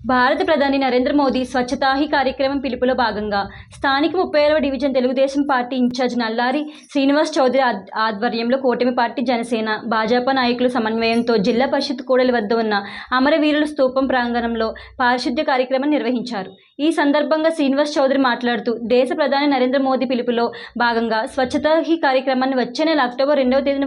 భారత ప్రధాని నరేంద్ర మోదీ స్వచ్ఛతా హీ కార్యక్రమం పిలుపులో భాగంగా స్థానిక ముప్పై ఏడవ division Telugudesam party in charge Nallari Srinivas Chowdary ఆధ్వర్యంలో కూటమి పార్టీ జనసేన భాజపా నాయకుల సమన్వయంతో జిల్లా పరిషత్ కూడలి వద్ద ఉన్న అమరవీరుల స్తూపం ప్రాంగణంలో పారిశుద్ధ్య కార్యక్రమం నిర్వహించారు. ఈ సందర్భంగా శ్రీనివాస్ చౌదరి మాట్లాడుతూ దేశ ప్రధాని నరేంద్ర మోదీ పిలుపులో భాగంగా స్వచ్ఛతా హీ కార్యక్రమాన్ని వచ్చే నెల అక్టోబర్ రెండవ తేదీన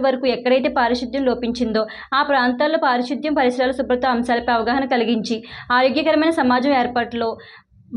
వరకు ఎక్కడైతే పారిశుద్ధ్యం లోపించిందో ఆ ప్రాంతాల్లో పారిశుద్ధ్యం పరిసరాల శుభ్రత అంశాలపై అవగాహన కలిగించి ఆరోగ్యకరమైన సమాజం ఏర్పాటులో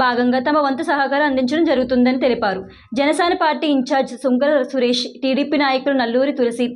భాగంగా తమ వంతు సహకారం అందించడం జరుగుతుందని తెలిపారు. Janasena party in charge Sunkara Suresh TDP నాయకులు Nalluri Tulasi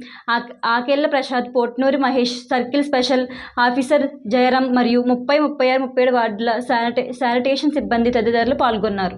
Akella Prasad Potnuri Mahesh circle special officer Jayaram మరియు ముప్పై ముప్పై ఆరు ముప్పై ఏడు వార్డుల శానిటే శానిటేషన్ సిబ్బంది తదితరులు పాల్గొన్నారు.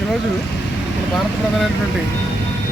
ఈరోజు మన భారత ప్రధానమైనటువంటి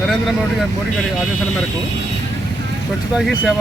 నరేంద్ర మోడీ గారి మోడీ గారి ఆదేశాల మేరకు స్వచ్ఛతా హీ సేవ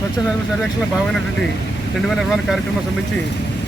స్వచ్ఛ సర్వ సర్వేక్షణ భాగమైనటువంటి రెండు వేల ఇరవై కార్యక్రమం సంబంధించి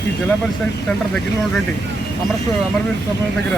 ఈ జిల్లా పరిషత్ సెంటర్ దగ్గరలో ఉన్నటువంటి అమర అమరవీర్ స్థూపం దగ్గర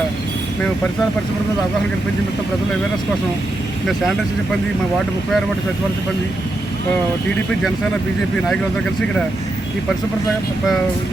మేము పరిసర పరిశుభ్రత మీద అవగాహన కల్పించి మొత్తం ప్రజల అవేర్నెస్ కోసం మేము శానిటైజర్ సిబ్బంది మా వార్డు ముప్పై ఆరు వాటి సచివాలయ సిబ్బంది టీడీపీ జనసేన బీజేపీ నాయకులందరూ కలిసి ఇక్కడ ఈ పరిశుభ్రత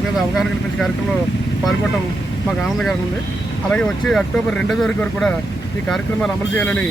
మీద అవగాహన కల్పించే కార్యక్రమంలో పాల్గొనడం మాకు ఆనందకరంగా ఉంది. అలాగే వచ్చే అక్టోబర్ రెండో తారీఖు వరకు కూడా ఈ కార్యక్రమాలు అమలు చేయాలని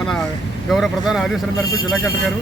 మన గౌరవ ప్రధాన ఆదేశాల మేరకు జిల్లా కలెక్టర్ గారు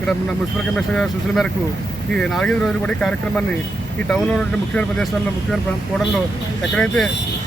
ఇక్కడ మన మున్సిపల్ కమిషనర్ గారి సూచనల మేరకు ఈ నాలుగైదు రోజులు కూడా ఈ కార్యక్రమాన్ని ఈ టౌన్లో ఉన్నటువంటి ముఖ్యమైన ప్రదేశాల్లో ముఖ్యమైన ప్రా- కూడల్లో ఎక్కడైతే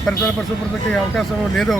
పరిసర పరిశుభ్రతకి అవకాశం లేదో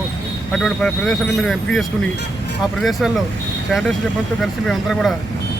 అటువంటి ప్ర- ప్రదేశాలను మేము ఎంపిక చేసుకుని ఆ ప్రదేశాల్లో శానిటైజర్ సిబ్బందితో కలిసి మేమందరం కూడా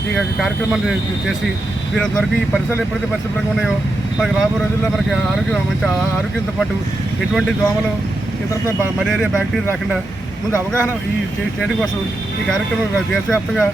ఈ కార్యక్రమాన్ని చేసి వీరంతవరకు ఈ పరిసరాలు ఎప్పుడైతే పరిశుభ్రంగా ఉన్నాయో మనకి రాబోయే రోజుల్లో మనకి ఆరోగ్యం మంచి ఆ- ఆరోగ్యంతో పాటు ఎటువంటి దోమలు ఇతర మలేరియా బ్యాక్టీరియా రాకుండా ముందు అవగాహన ఈ చేయడం కోసం ఈ కార్యక్రమం దేశవ్యాప్తంగా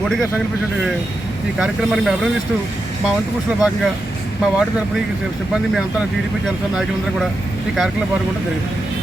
మోడీ గారు సంకల్పించిన ఈ కార్యక్రమాన్ని మేము అభినందిస్తూ మా వంతు కృషిలో భాగంగా మా వార్డు తరపున సిబ్బంది మేమంతా టీడీపీ జనసేన నాయకులందరూ కూడా ఈ కార్యక్రమంలో పాల్గొనడం జరిగింది.